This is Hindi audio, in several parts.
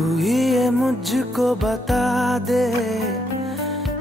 तू ही ये मुझको बता दे,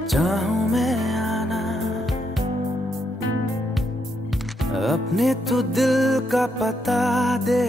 चाहू मैं आना। अपने तो दिल का पता दे,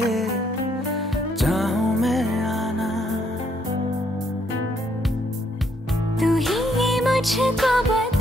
चाहू मैं आना। तू ही ये मुझको बता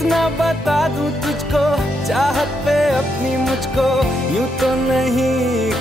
इतना बता दूँ तुझको? चाहत पे अपनी मुझको। यूँ तो नहीं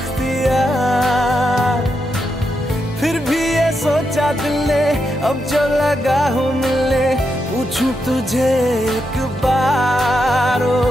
फिर भी ये सोचा दिल ने अब जो लगा हूँ मिलने पूछूँ तुझे एक बार ओ।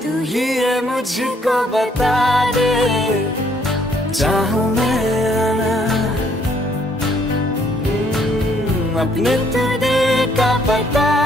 तू ही ये मुझको बता दे चाहूँ मैं आना। हम्म, अपने तो दिल का पता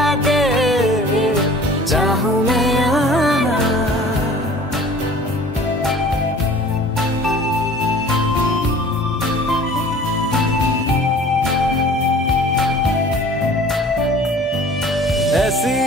ऐसी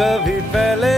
कभी पहले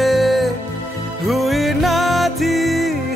हुई ना थी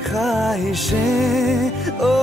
ख्वाहिशें। ओ,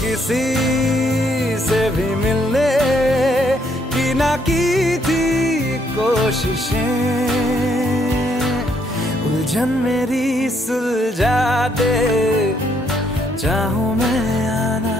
किसी से भी मिलने की ना की थी कोशिशें। उलझन मेरी सुलझा दे चाहूँ मैं आना।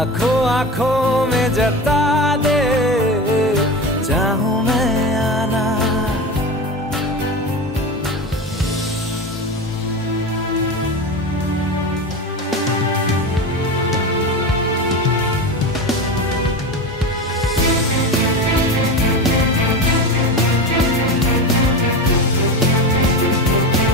आँखों आँखों में जता दे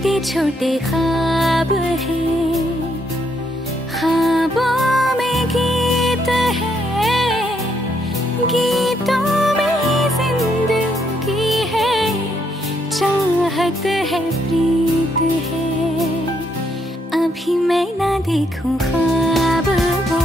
छोटे छोटे ख्वाब हैं। ख्वाबों में गीत है। गीतों में ज़िंदगी है। चाहत है, प्रीत है। अभी मैं ना देखूँ ख्वाब वो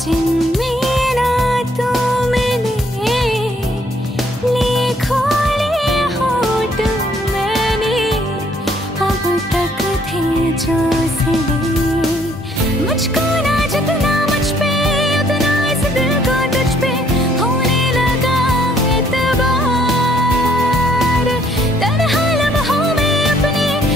जिनमें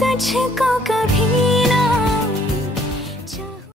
मुझको प्यार ओ, पूछूँगी तुझको कभी